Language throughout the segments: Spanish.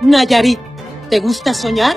Nayarit, ¿te gusta soñar?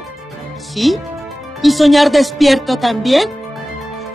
¿Sí? ¿Y soñar despierto también?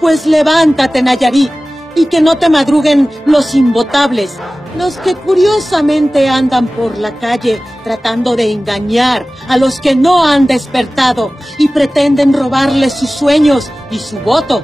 Pues levántate, Nayarit, y que no te madruguen los imbotables, los que curiosamente andan por la calle tratando de engañar a los que no han despertado y pretenden robarles sus sueños y su voto.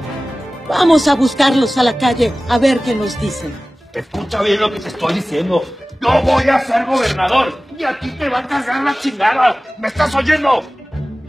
Vamos a buscarlos a la calle a ver qué nos dicen. Escucha bien lo que te estoy diciendo. Yo voy a ser gobernador y a ti te va a cargar la chingada. ¿Me estás oyendo?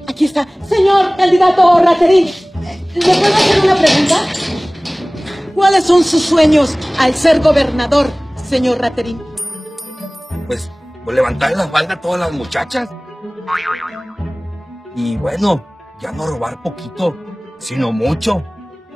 Aquí está. Señor candidato Raterín, ¿le puedo hacer una pregunta? ¿Cuáles son sus sueños al ser gobernador, señor Raterín? Pues, pues levantar la falda a todas las muchachas. Y bueno, ya no robar poquito, sino mucho.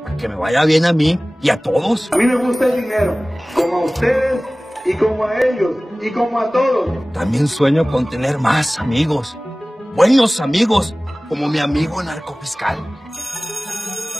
Para que me vaya bien a mí y a todos. A mí me gusta el dinero, como a ustedes y como a ellos y como a todos. También sueño con tener más amigos. Buenos amigos, como mi amigo narcofiscal.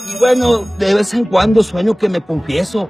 Y bueno, de vez en cuando sueño que me confieso,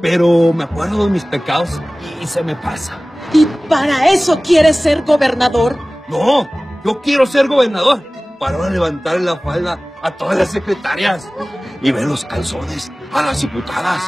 pero me acuerdo de mis pecados y se me pasa. ¿Y para eso quieres ser gobernador? No, yo quiero ser gobernador para levantar la falda a todas las secretarias y ver los calzones a las diputadas.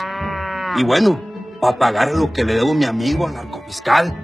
Y bueno, para pagar lo que le debo a mi amigo al narcofiscal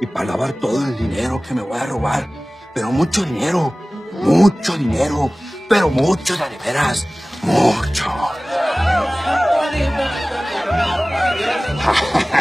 y para lavar todo el dinero que me voy a robar. Pero mucho dinero, mucho dinero, pero mucho de veras, mucho.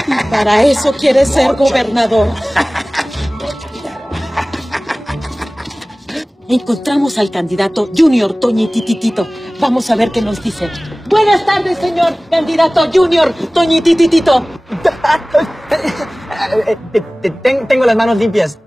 ¿Y para eso quieres ser gobernador? Encontramos al candidato Junior Toñitititito. Vamos a ver qué nos dice. Buenas tardes, señor candidato Junior Toñitititito. Tengo las manos limpias.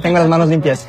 Tengo las manos limpias.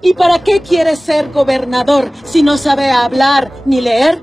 ¿Y para qué quiere ser gobernador si no sabe hablar ni leer?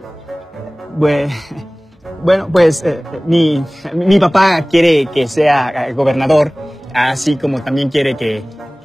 Bueno, pues eh, mi, mi papá quiere que sea eh, gobernador, así como también quiere que,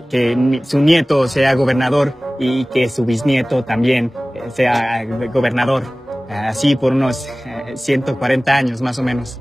que su nieto sea gobernador y que su bisnieto también eh, sea gobernador, así por unos eh, 140 años más o menos.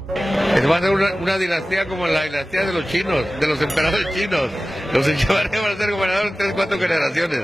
Es- Va a ser una, una dinastía como la dinastía de los chinos, de los emperadores chinos. Los llevaremos a ser gobernadores tres, cuatro generaciones.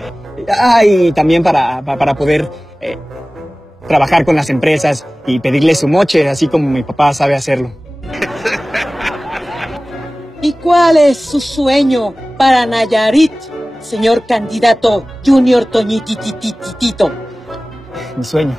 Ah, y también para, pa- para poder eh, trabajar con las empresas y pedirles su moche, así como mi papá sabe hacerlo. ¿Y cuál es su sueño para Nayarit, señor candidato Junior Toñititititito? Mi sueño.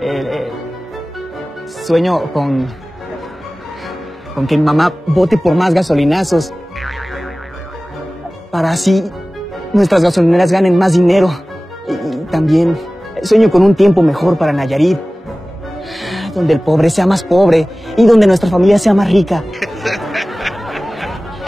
Eh, eh, sueño con. con que mamá vote por más gasolinazos. Para así nuestras gasolineras ganen más dinero. Y, y también sueño con un tiempo mejor para Nayarit. Donde el pobre sea más pobre y donde nuestra familia sea más rica.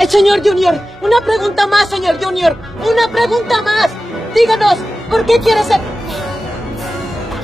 El señor Junior, una pregunta más, señor Junior, una pregunta más. Díganos, ¿por qué quiere ser?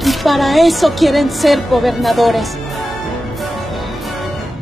Y para eso quieren ser gobernadores.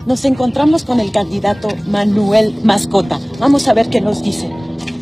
Nos encontramos con el candidato Manuel Mascota. Vamos a ver qué nos dice.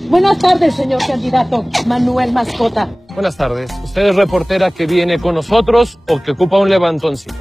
Buenas tardes, señor candidato Manuel Mascota. Buenas tardes. ¿Usted es reportera que viene con nosotros o que ocupa un levantoncito?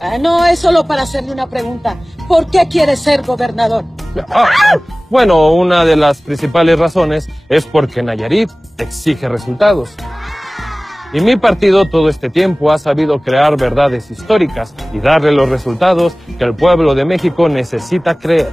Ah, no, es solo para hacerle una pregunta. ¿Por qué quiere ser gobernador? Ah, bueno, una de las principales razones es porque Nayarit exige resultados. Y mi partido todo este tiempo ha sabido crear verdades históricas y darle los resultados que el pueblo de México necesita creer.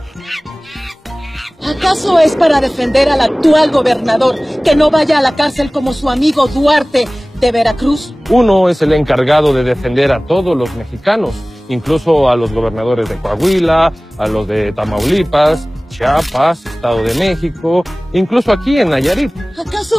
¿Acaso es para defender al actual gobernador que no vaya a la cárcel como su amigo Duarte de Veracruz? Uno es el encargado de defender a todos los mexicanos, incluso a los gobernadores de Coahuila, a los de Tamaulipas, Chiapas, Estado de México, incluso aquí en Nayarit.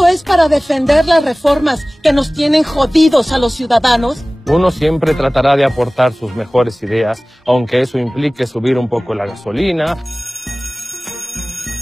¿Acaso es para defender las reformas que nos tienen jodidos a los ciudadanos? Uno siempre tratará de aportar sus mejores ideas, aunque eso implique subir un poco la gasolina.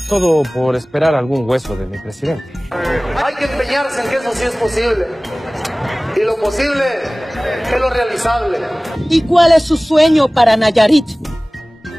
Todo por esperar algún hueso de mi presidente. Hay que empeñarse en que eso sí es posible. Y lo posible es lo realizable. ¿Y cuál es su sueño para Nayarit?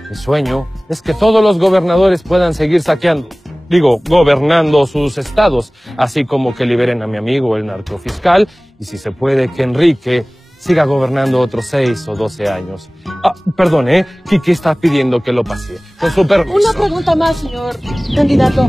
Mi sueño es que todos los gobernadores puedan seguir saqueando, digo, gobernando sus estados, así como que liberen a mi amigo el narcofiscal y si se puede que Enrique siga gobernando otros 6 o 12 años. Ah, perdón, ¿eh? Kiki está pidiendo que lo pase. Con su permiso. Una pregunta más, señor candidato.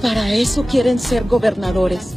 ¿Para eso quieren ser gobernadores?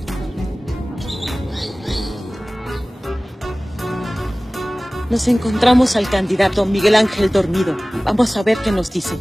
Nos encontramos al candidato Miguel Ángel dormido. Vamos a ver qué nos dice.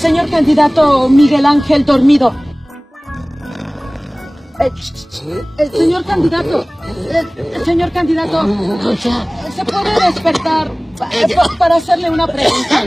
Señor candidato Miguel Ángel dormido. Eh, El, señor candidato. El, señor candidato. ¿Se puede despertar pa- para hacerle una pregunta?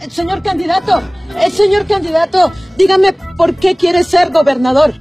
El señor candidato, el señor candidato, dígame por qué quiere ser gobernador.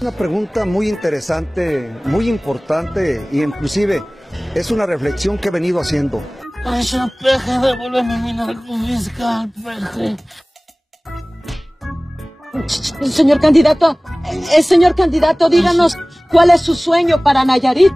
Una pregunta muy interesante, muy importante e inclusive es una reflexión que he venido haciendo. Señor candidato, el señor candidato, díganos cuál es su sueño para Nayarit.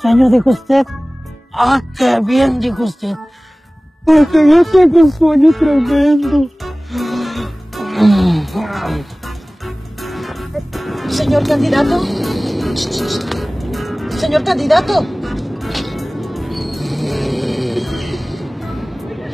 Sueño, dijo usted. Ah, qué bien, dijo usted. Porque yo tengo un sueño tremendo. Señor candidato. Señor candidato.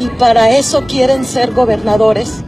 ¿Y para eso quieren ser gobernadores?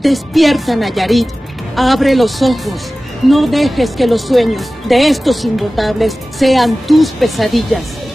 Despierta, Nayarit. Abre los ojos. No dejes que los sueños de estos invotables sean tus pesadillas.